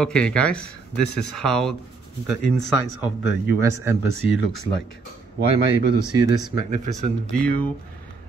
Okay guys, this is how the insides of the US Embassy looks like. Why am I able to see this magnificent view?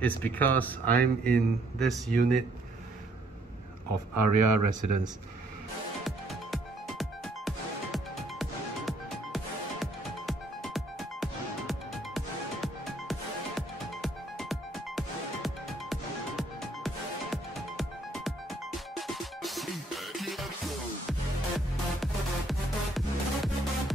It's because I'm in this unit of Aria Residence.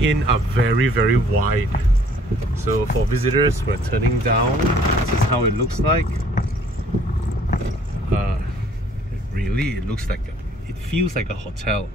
In are very very wide. So for visitors, we're turning down. This is how it looks like. Uh, really, it looks like a, it feels like a hotel.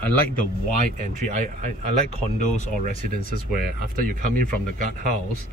I like the wide entry. I, I I like condos or residences where after you come in from the guardhouse,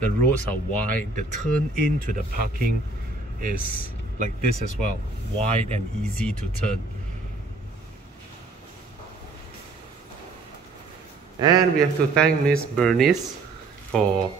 the roads are wide. The turn into the parking is like this as well, wide and easy to turn. And we have to thank Miss Bernice for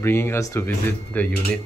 bringing us to visit the unit.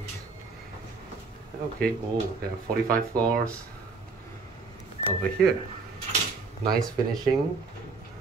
Okay, oh, there are 45 floors over here. Nice finishing.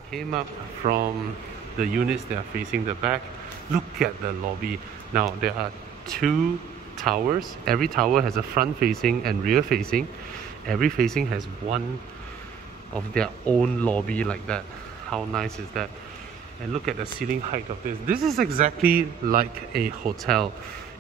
Came up from the units that are facing the back. Look at the lobby. Now, there are two towers. Every tower has a front facing and rear facing. Every facing has one of their own lobby like that. How nice is that? And look at the ceiling height of this. This is exactly like a hotel.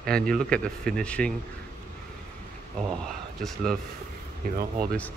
And you look at the finishing. Oh just love you know all these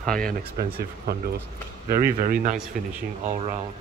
high-end expensive condos. Very very nice finishing all around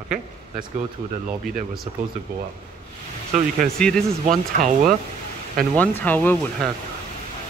okay let's go to the lobby that we're supposed to go up. So you can see this is one tower and one tower would have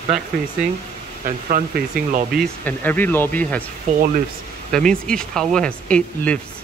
back facing and front facing lobbies and every lobby has four lifts. That means each tower has eight lifts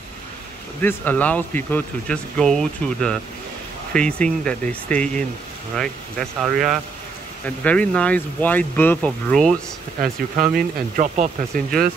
this allows people to just go to the facing that they stay in right? That's area. And very nice wide berth of roads as you come in and drop off passengers.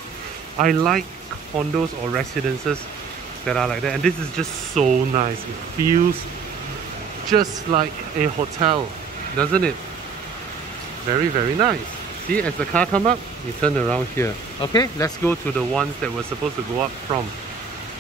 I like condos or residences that are like that. And this is just so nice. It feels just like a hotel doesn't it? Very very nice. See as the car come up you turn around here. Okay let's go to the ones that we're supposed to go up from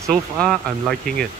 so far I'm liking it.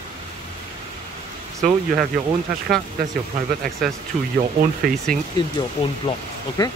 So you have your own touch card that's your private access to your own facing in your own block okay?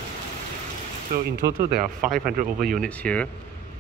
So in total there are 500 over units here.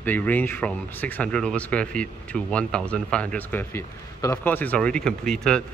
They range from 600 over square feet to 1500 square feet. But of course it's already completed.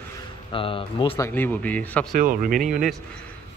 Uh, most likely will be sub-sale or remaining units.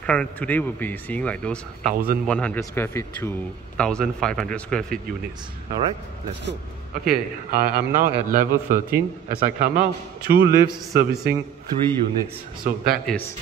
Current today we'll be seeing like those 1100 square feet to 1500 square feet units. All right let's go Okay, I, am now at level 13. As I come out, two lifts servicing three units. So that is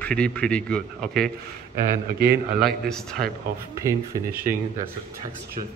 pretty, pretty good, okay? And again, I like this type of paint finishing. There's a textured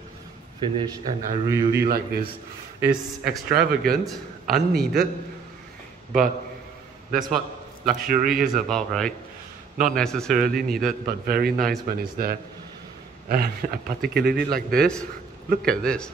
finish and I really like this. It's extravagant, unneeded, but that's what luxury is about, right? Not necessarily needed, but very nice when it's there. And I particularly like this. Look at this.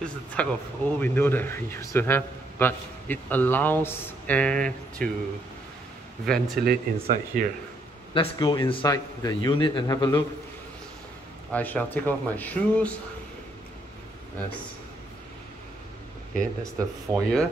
This is the type of old window that we used to have, but it allows air to ventilate inside here. Let's go inside the unit and have a look. I shall take off my shoes. Yes. Okay, that's the foyer.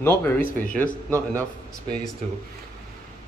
Not very spacious, not enough space to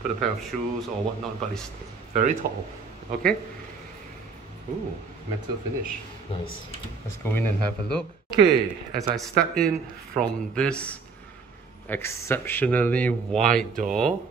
put a pair of shoes or whatnot, but it's very tall. Okay? Ooh, metal finish. Nice. Let's go in and have a look. Okay, as I step in from this exceptionally wide door,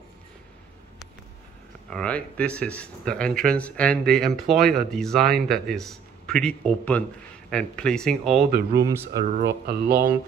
all right, this is the entrance and they employ a design that is pretty open and placing all the rooms along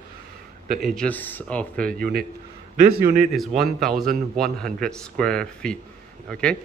the edges of the unit. This unit is 1,100 square feet, okay?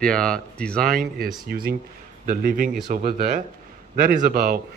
Their design is using, the living is over there that is about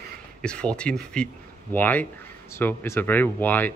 is 14 feet wide so it's a very wide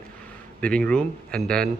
living room and then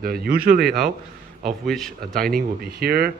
the usual layout of which a dining will be here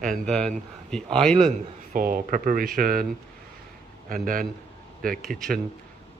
and then the island for preparation and then the kitchen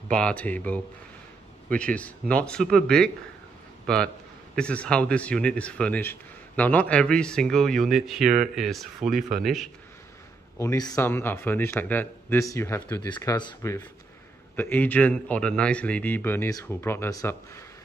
bar table which is not super big, but this is how this unit is furnished. Now, not every single unit here is fully furnished. Only some are furnished like that. This you have to discuss with the agent or the nice lady Bernice who brought us up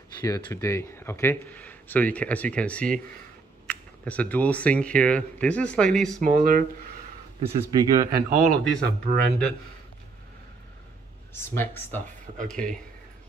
here today. Okay, so you can, as you can see, there's a dual sink here. This is slightly smaller. This is bigger, and all of these are branded SMEG stuff. Okay,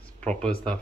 it's proper stuff.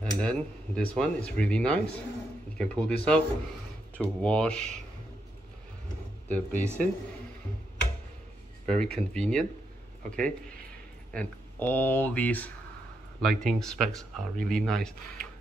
And then this one is really nice. You can pull this out to wash the basin very convenient okay and all these lighting specs are really nice.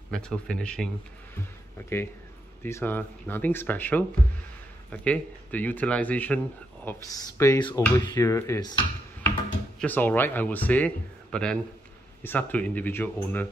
Metal finishing. Okay these are nothing special. Okay the utilization of space over here is just all right I would say but then it's up to individual owner.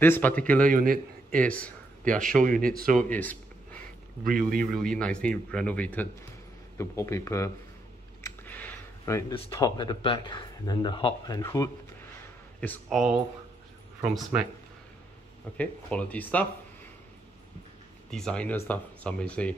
This particular unit is their show unit so it's really really nicely renovated. The wallpaper right? This top at the back and then the hop and hood is all from SMEG. Okay quality stuff. Designer stuff some may say.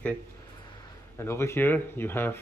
Okay. And over here you have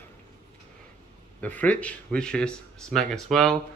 the fridge which is SMEG as well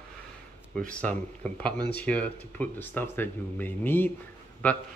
with some compartments here to put the stuff that you may need. But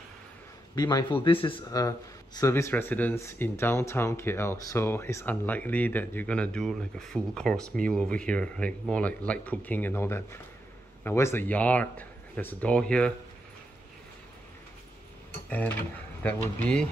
be mindful this is a service residence in downtown KL so it's unlikely that you're gonna do like a full course meal over here right? More like light cooking and all that. Now where's the yard? There's a door here. And that would be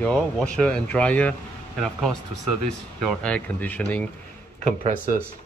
your washer and dryer and of course to service your air conditioning compressors.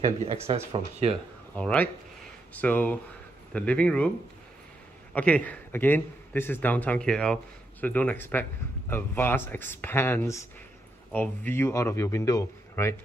Can be accessed from here all right? So the living room. Okay again this is downtown KL so don't expect a vast expanse of view out of your window, right?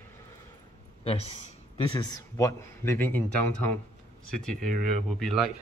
Yes, this is what living in downtown city area will be like.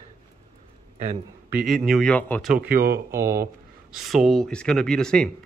And be it New York or Tokyo or Seoul, it's gonna be the same,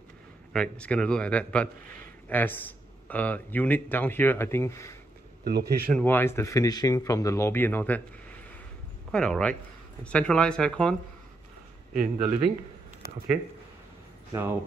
right? It's gonna look like that. But as a unit down here, I think the location wise, the finishing from the lobby and all that, quite alright. Centralized aircon in the living, okay? Now,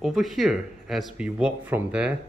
over here, as we walk from there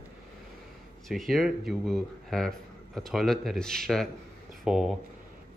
to here, you will have a toilet that is shared for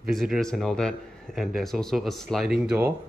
visitors and all that. And there's also a sliding door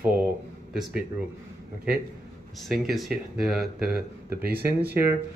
for this bedroom, okay? The sink is here, the, the, the basin is here.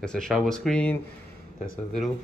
There's a shower screen. There's a little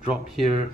drop here.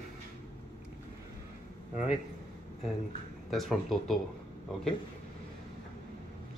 All right, and that's from Toto, okay?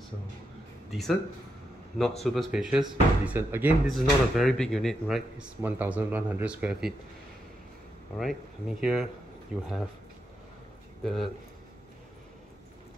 So decent. Not super spacious decent. Again this is not a very big unit right? It's 1100 square feet. All right I mean here you have the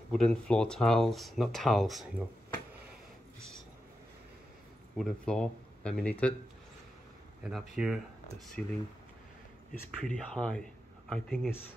wooden floor tiles not tiles you know. Wooden floor laminated. And up here the ceiling is pretty high. I think it's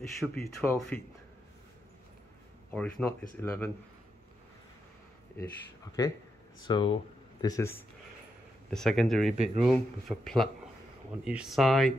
it should be 12 feet. Or if not it's 11 ish okay? So this is the secondary bedroom with a plug on each side.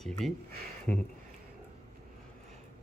TV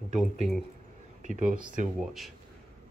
don't think people still watch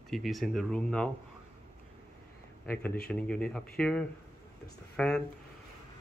TVs in the room now. Air conditioning unit up here. That's the fan.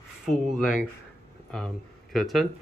Full length um, curtain.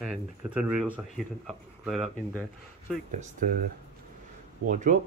And curtain rails are hidden up right up in there. So that's the wardrobe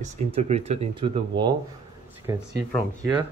is integrated into the wall. As you can see from here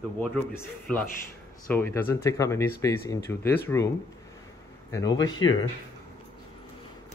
the wardrobe is flush. So it doesn't take up any space into this room. And over here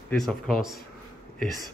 this of course is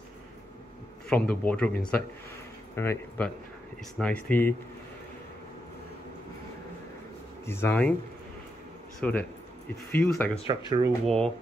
from the wardrobe inside. All right but it's nicely designed so that it feels like a structural wall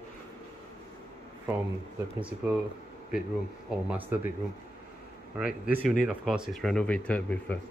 from the principal bedroom or master bedroom Alright, this unit of course is renovated with a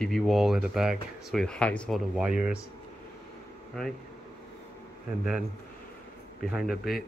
TV wall at the back so it hides all the wires. Right? And then behind the bed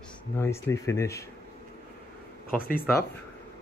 it's nicely finished. Costly stuff,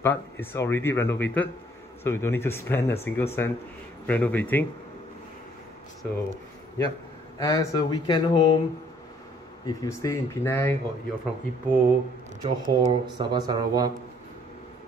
but it's already renovated so we don't need to spend a single cent renovating. So yeah, as a weekend home, if you stay in Penang or you're from Ipoh, Johor, Sabah, Sarawak,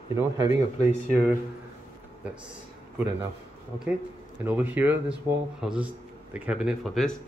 you know, having a place here, that's good enough. Okay, and over here, this wall houses the cabinet for this.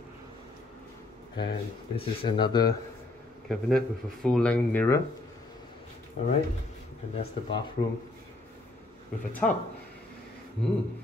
And this is another cabinet with a full-length mirror. Alright, and that's the bathroom with a tub. Mm.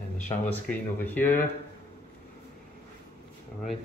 And the shower screen over here. Alright,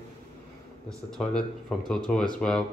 there's the toilet from Toto as well.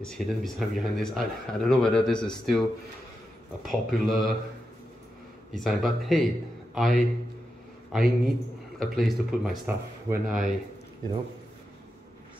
It's hidden behind this. I, I don't know whether this is still a popular design, but hey, I I need a place to put my stuff when I, you know.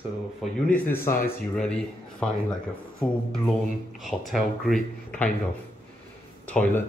So for units this size, you really find like a full-blown hotel grade kind of toilet.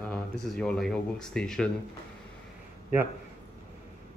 Uh, this is your like your workstation. Yeah.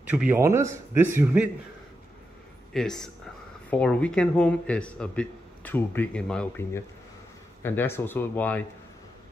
To be honest, this unit is for a weekend home is a bit too big in my opinion. And that's also why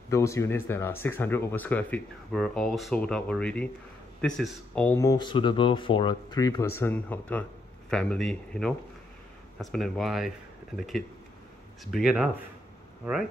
those units that are 600 over square feet were all sold out already. This is almost suitable for a three person uh, family, you know, husband and wife and the kid. It's big enough, all right?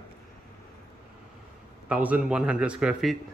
1100 square feet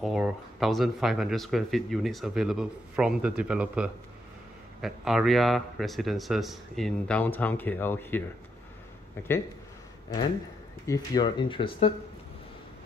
or 1500 square feet units available from the developer at Aria Residences in downtown KL here. Okay, and if you're interested,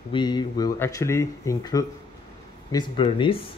we will actually include Miss Bernice,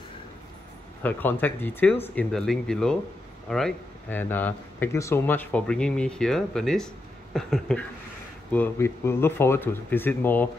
her contact details in the link below. All right, and uh, thank you so much for bringing me here, Bernice. we'll, we, will look forward to visit more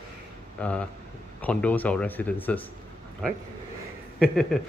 uh, condos or residences. All right. hey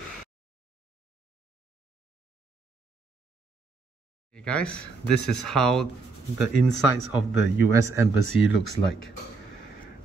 guys, this is how the insides of the US Embassy looks like.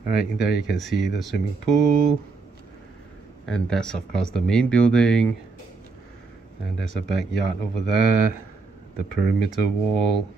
Alright, there you can see the swimming pool. And that's of course the main building. And there's a backyard over there. The perimeter wall.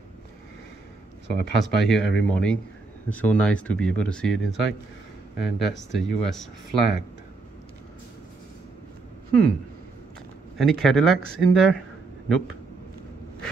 So I pass by here every morning. It's so nice to be able to see it inside. And that's the US flag. Hmm. Any Cadillacs in there? Nope.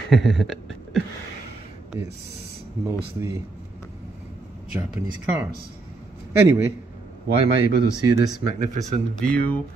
it's mostly Japanese cars. Anyway, why am I able to see this magnificent view?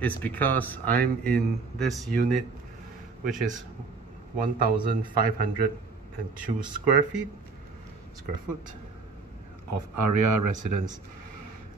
It's because I'm in this unit which is 1,502 square feet, square foot of Aria residence.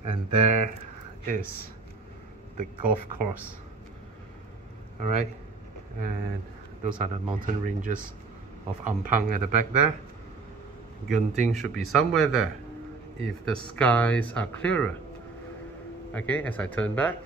And there is the golf course. Alright, and those are the mountain ranges of Ampang at the back there. Genting should be somewhere there if the skies are clearer. Okay, as I turn back,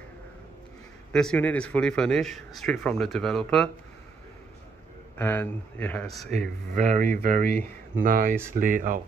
this unit is fully furnished straight from the developer and it has a very very nice layout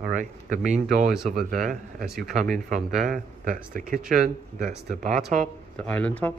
all right the main door is over there as you come in from there that's the kitchen that's the bar top the island top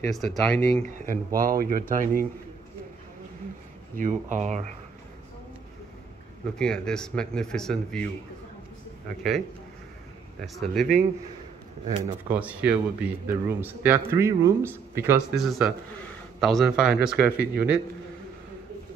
here's the dining and while you're dining you are looking at this magnificent view okay? That's the living and of course here would be the rooms. There are three rooms because this is a 1500 square feet unit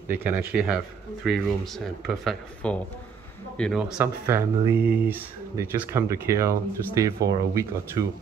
they can actually have three rooms and perfect for you know some families. They just come to KL to stay for a week or two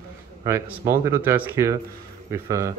right? A small little desk here with a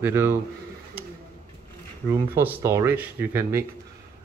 little room for storage. You can make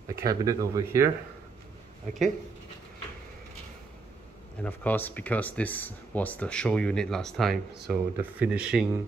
a cabinet over here. Okay. And of course because this was the show unit last time so the finishing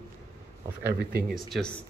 of everything is just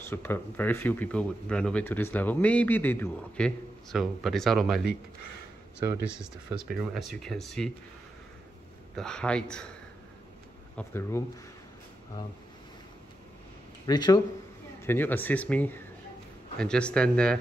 super. Very few people would renovate to this level. Maybe they do okay? So but it's out of my league. So this is the first bedroom. As you can see the height of the room. Um, Rachel can you assist me and just stand there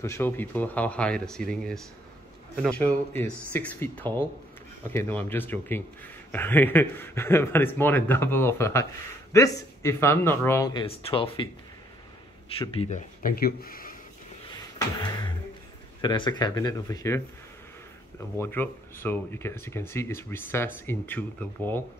to show people how high the ceiling is uh, no, Rachel is six feet tall Okay, no, I'm just joking. but it's more than double of her height. This, if I'm not wrong, is 12 feet. Should be there. Thank you. so there's a cabinet over here, a wardrobe. So you can, as you can see, it's recessed into the wall.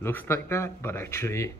Looks like that, but actually,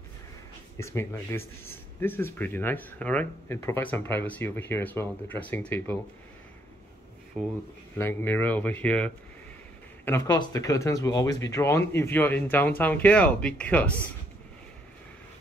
it's made like this. This is pretty nice all right? And provide some privacy over here as well the dressing table full length mirror over here. And of course the curtains will always be drawn if you're in downtown KL because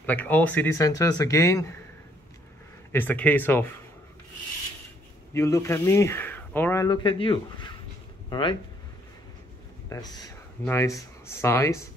like all city centers again it's the case of you look at me or I look at you all right? That's nice size.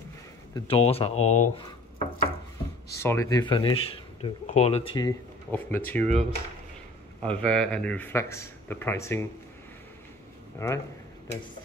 The doors are all solidly finished the quality of materials are there and it reflects the pricing. All right that's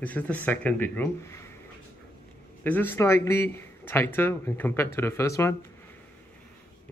this is the second bedroom. This is slightly tighter when compared to the first one.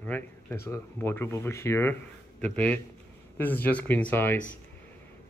All right there's a wardrobe over here the bed. This is just queen size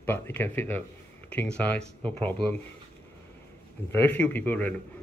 but it can fit a king size no problem. And very few people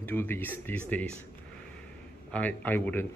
do these these days. I i wouldn't.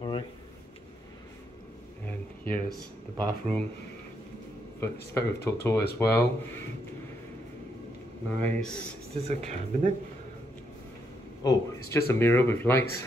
All right and here's the bathroom. But it's spec with Toto as well. Nice. Is this a cabinet? Oh it's just a mirror with lights.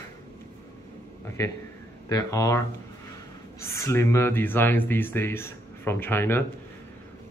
Okay. There are slimmer designs these days from China.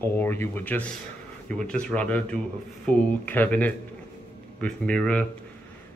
Or you would just you would just rather do a full cabinet with mirror.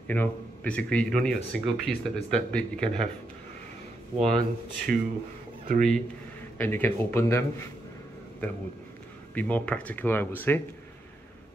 You know basically you don't need a single piece that is that big. You can have one two three and you can open them. That would be more practical I would say.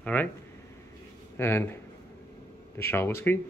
Alright and the shower screen.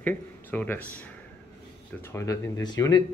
Okay so that's the toilet in this unit.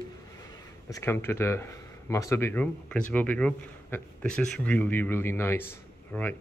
Let's come to the master bedroom principal bedroom. Uh, this is really really nice. All right?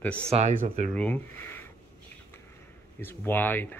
The size of the room is wide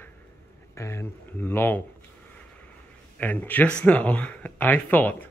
and long and just now, I thought,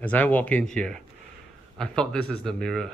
as I walk in here, I thought this is the mirror.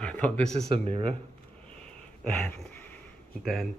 I thought this is a mirror. And then,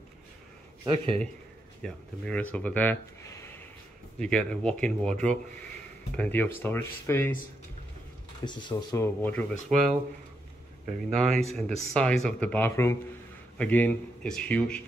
okay, yeah, the mirror's over there. You get a walk-in wardrobe, plenty of storage space. This is also a wardrobe as well. Very nice. And the size of the bathroom, again, is huge.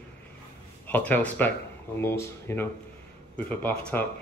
Hotel spec, almost, you know, with a bathtub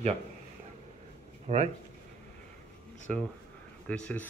yeah. All right. So this is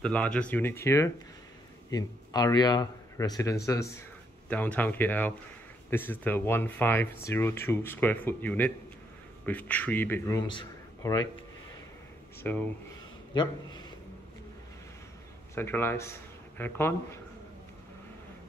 the largest unit here in Aria Residences downtown KL this is the 1502 square foot unit with three bedrooms. All right. So yep. Centralized aircon.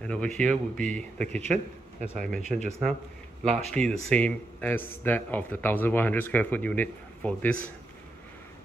And over here would be the kitchen as I mentioned just now largely the same as that of the 1100 square foot unit for this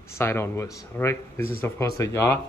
side onwards. All right this is of course the yard.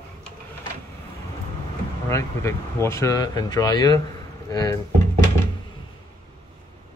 All right with the washer and dryer and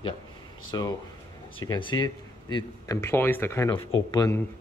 yeah so as you can see it employs the kind of open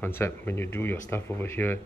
concept. When you do your stuff over here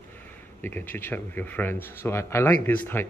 you can chit chat with your friends. So I, I like this type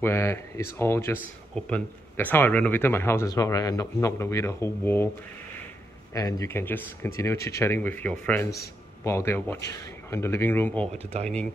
where it's all just open that's how I renovated my house as well, right? I knock, knocked away the whole wall and you can just continue chit-chatting with your friends while they're watching in the living room or at the dining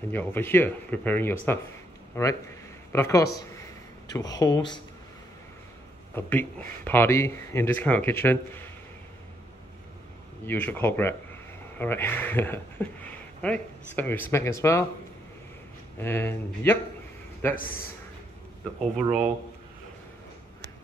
and you're over here preparing your stuff, all right? But of course, to host a big party in this kind of kitchen, you should call Grab, all right? all right, spec with SMEG as well. And yep, that's the overall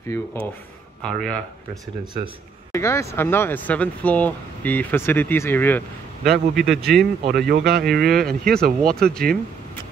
view of Aria Residences. Hey guys, I'm now at 7th floor, the facilities area. That will be the gym or the yoga area and here's a water gym.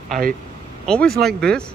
I always like this,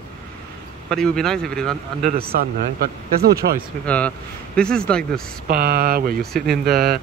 but it would be nice if it is un under the sun, right? But there's no choice. Uh, this is like the spa where you sit in there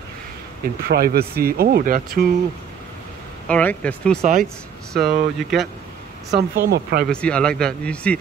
in privacy. Oh, there are two, all right, there's two sides. So you get some form of privacy. I like that. You see,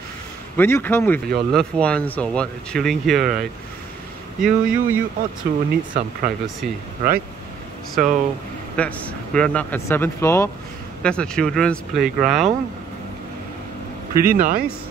when you come with your loved ones or what chilling here right you you you ought to need some privacy right? So that's we're now at seventh floor. That's a children's playground. Pretty nice.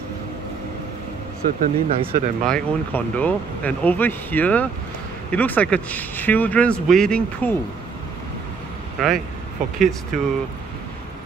Certainly nicer than my own condo. And over here it looks like a children's wading pool right? For kids to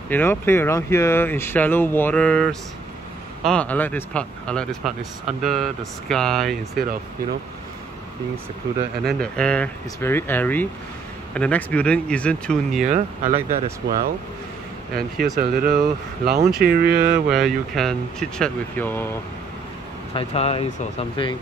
you know play around here in shallow waters Ah, I like this part. I like this part. It's under the sky instead of, you know, being secluded. And then the air is very airy. And the next building isn't too near. I like that as well. And here's a little lounge area where you can chit chat with your tai tais or something.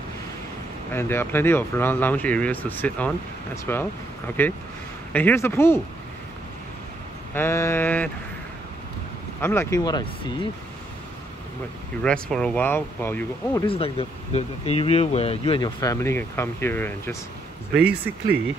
And there are plenty of lounge areas to sit on as well. Okay. And here's the pool. And I'm liking what I see you rest for a while while you go oh this is like the, the, the area where you and your family can come here and just basically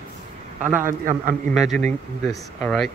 and I'm, I'm, I'm imagining this all right?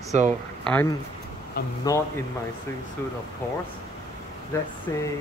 So I'm I'm not in my swimsuit of course. Let's say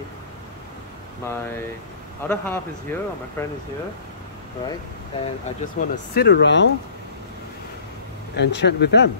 my other half is here or my friend is here right? And I just want to sit around and chat with them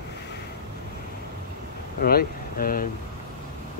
all right? And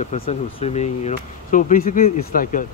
the person who's swimming you know. So basically it's like a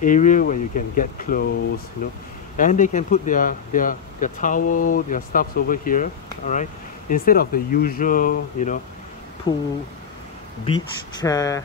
area where you can get close you know. And they can put their their their towel their stuffs over here all right? Instead of the usual you know pool beach chair.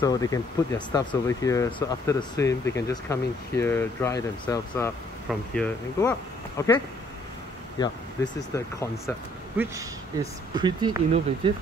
So they can put their stuffs over here. So after the swim they can just come in here dry themselves up from here and go up okay? Yeah this is the concept which is pretty innovative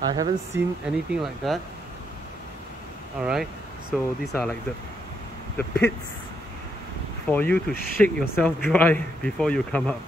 I haven't seen anything like that. All right so these are like the the pits for you to shake yourself dry before you come up.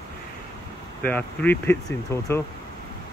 There are three pits in total.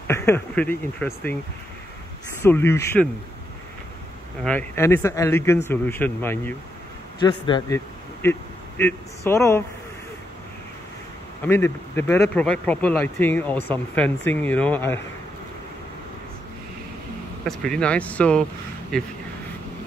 Pretty interesting solution. All right and it's an elegant solution mind you. Just that it it it sort of I mean they, they better provide proper lighting or some fencing you know. I that's pretty nice. So if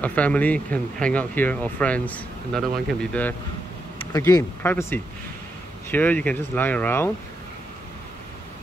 a family can hang out here or friends another one can be there. Again privacy. Here you can just lie around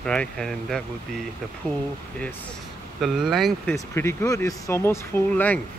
right? And that would be the pool is the length is pretty good. It's almost full length.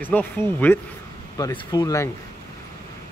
It's not full width but it's full length.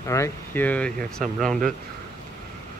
All right here you have some rounded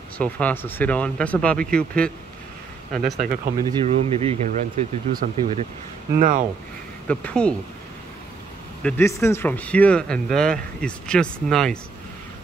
sofas to sit on. That's a barbecue pit and that's like a community room maybe you can rent it to do something with it. Now the pool the distance from here and there is just nice.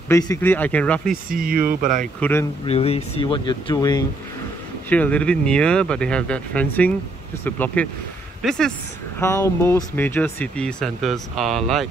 Basically I can roughly see you but I couldn't really see what you're doing. Here a little bit near but they have that fencing just to block it. This is how most major city centers are like.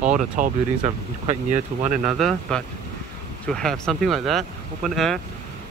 All the tall buildings are quite near to one another but to have something like that open air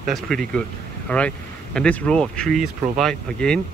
that's pretty good all right and this row of trees provide again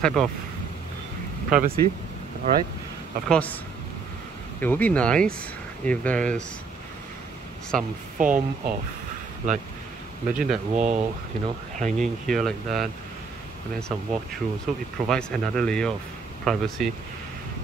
type of privacy all right? Of course it would be nice if there's some form of like imagine that wall you know hanging here like that and then some walk through so it provides another layer of privacy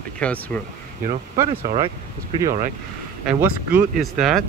because we're you know but it's all right. It's pretty all right. And what's good is that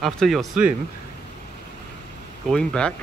after your swim going back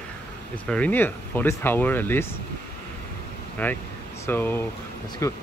is very near for this tower at least right? So that's good.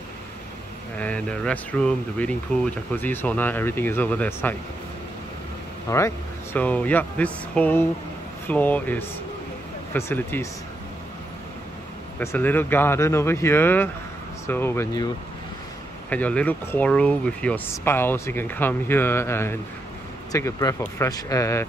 And the restroom the wading pool jacuzzi sauna everything is over that side. All right so yeah this whole floor is facilities. There's a little garden over here. So when you had your little quarrel with your spouse you can come here and take a breath of fresh air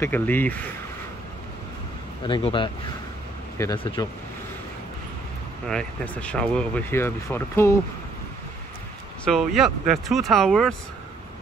take a leaf and then go back. Okay that's a joke all right there's a shower over here before the pool. So yep there's two towers.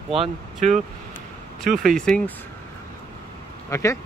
One two two facings. Okay?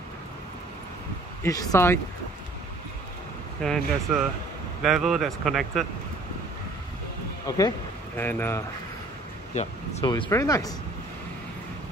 Each side. And there's a level that's connected. Okay? And uh, yeah so it's very nice.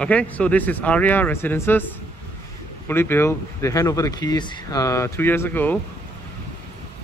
Okay so this is Aria Residences fully built. They hand over the keys uh, two years ago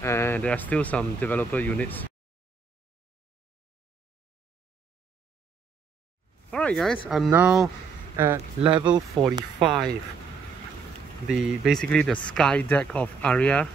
and there are still some developer units. Alright guys, I'm now at level 45 the basically the sky deck of Aria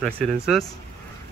residences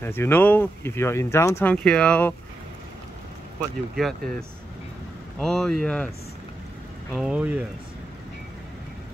as you know if you're in downtown KL what you get is oh yes oh yes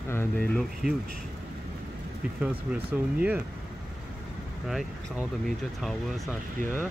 and they look huge because we're so near right all the major towers are here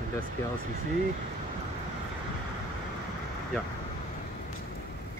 and that's KLCC yeah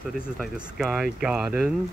So this is like the sky garden.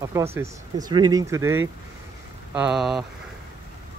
Of course, it's it's raining today. Uh,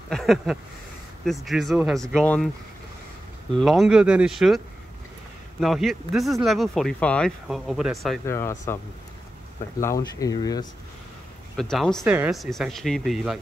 this drizzle has gone longer than it should. Now here, this is level 45. Over that side, there are some like lounge areas. But downstairs is actually the like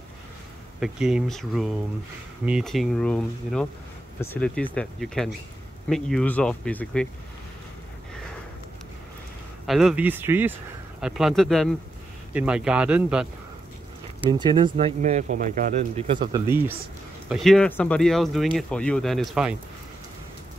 the games room, meeting room, you know, facilities that you can make use of basically. I love these trees. I planted them in my garden, but maintenance nightmare for my garden because of the leaves. But here, somebody else doing it for you, then it's fine.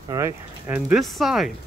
All right, and this side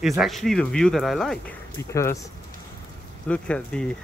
is actually the view that I like because look at the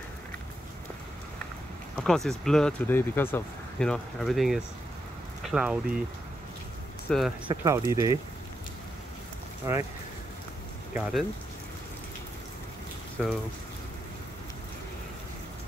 of course it's blurred today because of you know everything is cloudy. It's a, it's a cloudy day. All right. Garden. So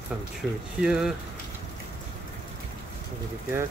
come through here. What do we get?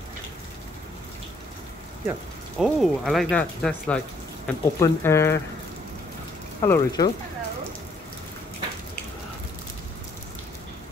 Yeah. Oh i like that. That's like an open air. Hello rachel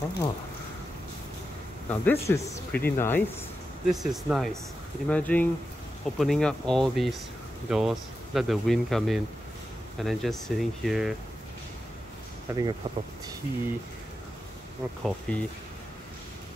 oh now this is pretty nice. This is nice. Imagine opening up all these doors, let the wind come in, and then just sitting here, having a cup of tea or coffee.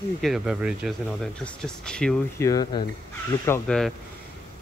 You get your beverages and all that. Just just chill here and look out there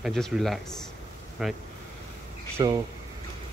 and just relax, right? So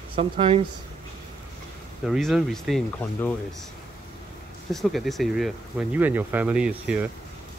sometimes the reason we stay in condo is just look at this area. When you and your family is here,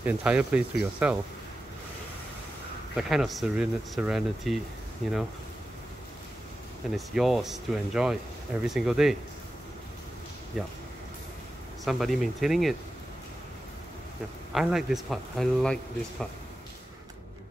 the entire place to yourself. The kind of seren serenity, you know. And it's yours to enjoy every single day. Yeah. Somebody maintaining it. Yeah. I like this part. I like this part.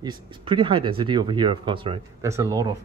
It's, it's pretty high density over here, of course, right? There's a lot of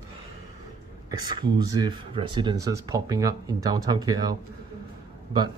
exclusive residences popping up in downtown KL. But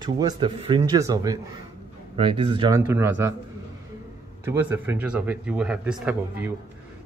towards the fringes of it, right? This is Jalan Tun Razak. Towards the fringes of it, you will have this type of view.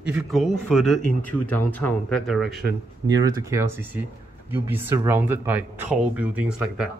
If you go further into downtown, that direction, nearer to KLCC, you'll be surrounded by tall buildings like that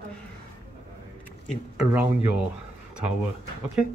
in around your tower. Okay?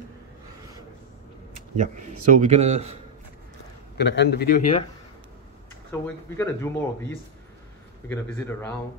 Yeah. So we're gonna gonna end the video here. So we're, we're gonna do more of these. We're gonna visit around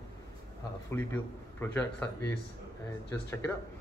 uh, fully built projects like this and just check it out.